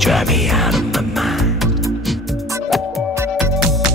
drive me out of my mind.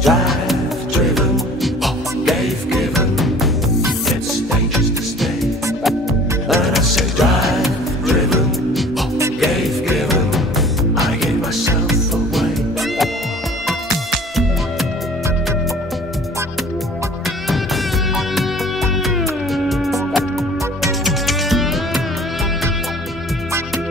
Drive, driven, gave, given. It's dangerous to stay. I drive, driven, gave, given. I gave myself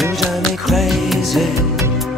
You drive me crazy,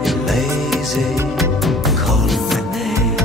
you're lazy, calling my name.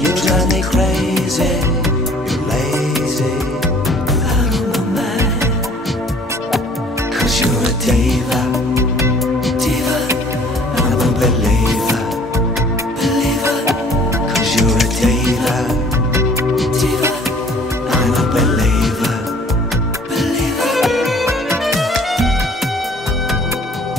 You drive me crazy,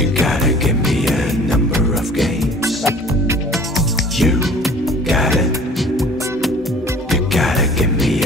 You gotta give me a number of games. You got it. You gotta give me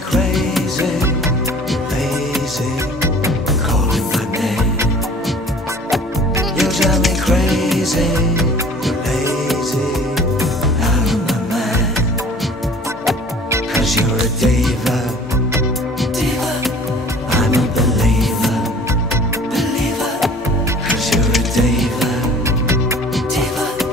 crazy, lazy,